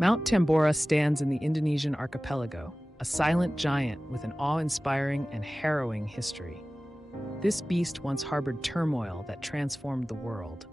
Mount Tambora stands in the Indonesian archipelago, a silent giant with an awe inspiring and harrowing history. This beast once harbored turmoil that transformed the world.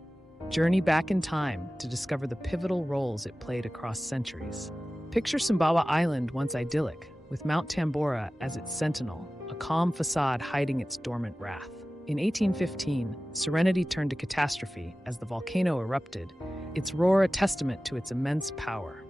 Journey back in time to discover the pivotal roles it played across centuries. Picture Sumbawa Island once idyllic, with Mount Tambora as its sentinel, a calm facade hiding its dormant wrath. In 1815, serenity turned to catastrophe as the volcano erupted, its roar a testament to its immense power.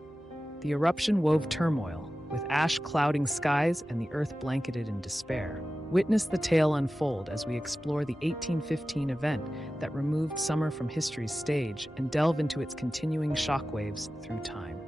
The eruption wove turmoil, with ash clouding skies and the earth blanketed in despair. Witness the tale unfold as we explore the 1815 event that removed summer from history's stage and delve into its continuing shockwaves through time.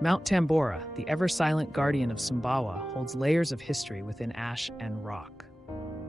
Mount Tambora, the ever silent guardian of Sumbawa, holds layers of history within ash and rock.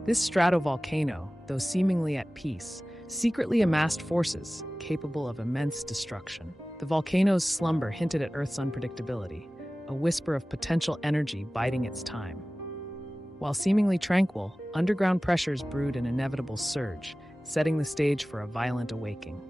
This stratovolcano, though seemingly at peace, secretly amassed forces capable of immense destruction. The volcano's slumber hinted at Earth's unpredictability, a whisper of potential energy biding its time. While seemingly tranquil, underground pressures brewed an inevitable surge, setting the stage for a violent awakening.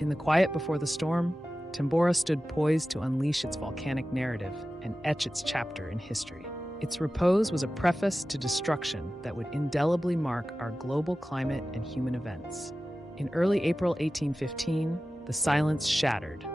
In the quiet before the storm, Tambora stood poised to unleash its volcanic narrative and etch its chapter in history. Its repose was a preface to destruction that would indelibly mark our global climate and human events. In early April 1815, the silence shattered.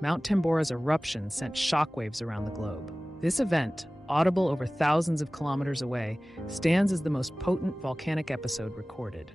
Mount Tambora's eruption sent shockwaves around the globe. This event, audible over thousands of kilometers away, stands as the most potent volcanic episode recorded.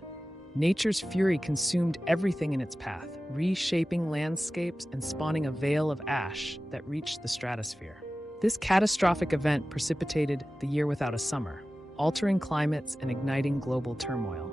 Nature's fury consumed everything in its path, reshaping landscapes and spawning a veil of ash that reached the stratosphere. This catastrophic event precipitated the year without a summer, altering climates and igniting global turmoil.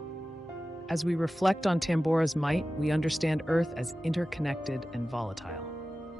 As we reflect on Tambora's might, we understand Earth as interconnected and volatile.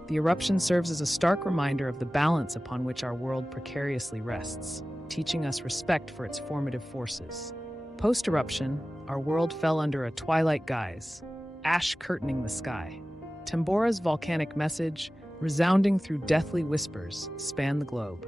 The eruption serves as a stark reminder of the balance upon which our world precariously rests, teaching us respect for its formative forces. Post eruption, our world fell under a twilight guise, ash curtaining the sky. Tambora's volcanic message, resounding through deathly whispers, spanned the globe,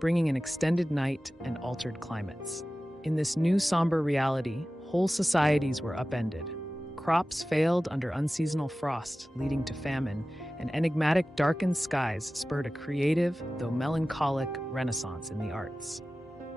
bringing an extended night and altered climates. In this new somber reality, whole societies were upended, crops failed under unseasonal frost, leading to famine, and enigmatic darkened skies spurred a creative, though melancholic, renaissance in the arts.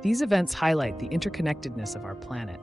These events highlight the interconnectedness of our planet,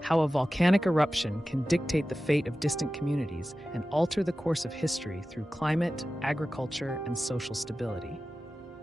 how a volcanic eruption can dictate the fate of distant communities and alter the course of history through climate, agriculture, and social stability.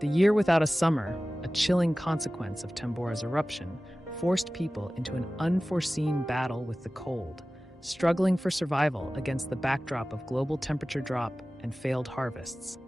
The year without a summer, a chilling consequence of Tambora's eruption, forced people into an unforeseen battle with the cold struggling for survival against the backdrop of global temperature drop and failed harvests.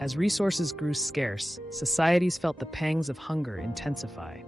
As resources grew scarce, societies felt the pangs of hunger intensify.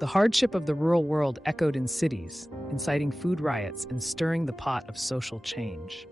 The hardship of the rural world echoed in cities, inciting food riots and stirring the pot of social change.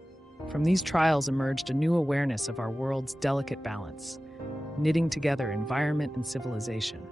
From these trials emerged a new awareness of our world's delicate balance, knitting together environment and civilization.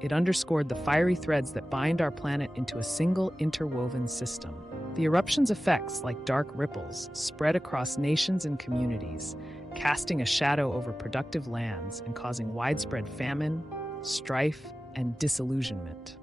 It underscored the fiery threads that bind our planet into a single interwoven system. The eruption's effects, like dark ripples, spread across nations and communities, casting a shadow over productive lands and causing widespread famine, strife, and disillusionment.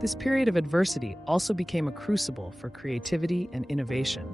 This period of adversity also became a crucible for creativity and innovation,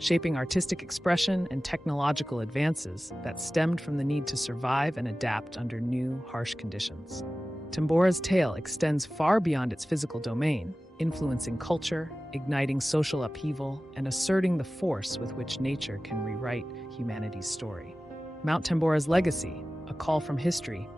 shaping artistic expression and technological advances that stemmed from the need to survive and adapt under new, harsh conditions. Tambora's tale extends far beyond its physical domain, influencing culture, igniting social upheaval, and asserting the force with which nature can rewrite humanity's story. Mount Tambora's legacy, a call from history,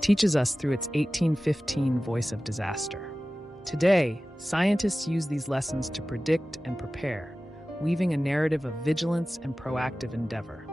teaches us through its 1815 voice of disaster. Today, scientists use these lessons to predict and prepare, weaving a narrative of vigilance and proactive endeavor.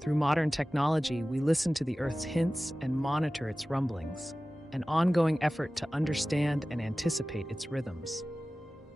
Through modern technology, we listen to the Earth's hints and monitor its rumblings, an ongoing effort to understand and anticipate its rhythms.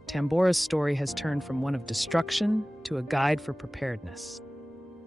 Tambora's story has turned from one of destruction to a guide for preparedness.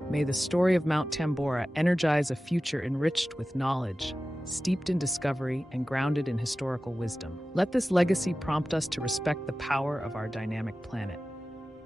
May the story of Mount Tambora energize a future enriched with knowledge, steeped in discovery, and grounded in historical wisdom. Let this legacy prompt us to respect the power of our dynamic planet.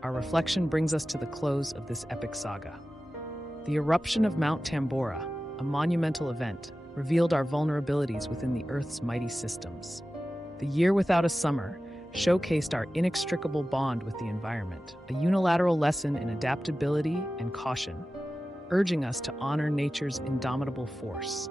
Our reflection brings us to the close of this epic saga. The eruption of Mount Tambora, a monumental event, revealed our vulnerabilities within the Earth's mighty systems. The year without a summer showcased our inextricable bond with the environment, a unilateral lesson in adaptability and caution. urging us to honor nature's indomitable force.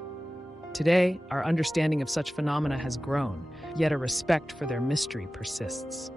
Today, our understanding of such phenomena has grown, yet a respect for their mystery persists.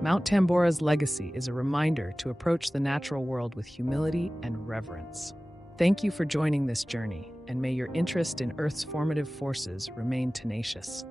Mount Tambora's legacy is a reminder to approach the natural world with humility and reverence. Thank you for joining this journey, and may your interest in Earth's formative forces remain tenacious.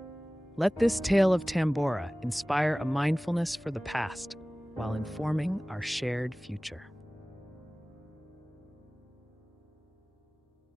Let this tale of Tambora inspire a mindfulness for the past while informing our shared future.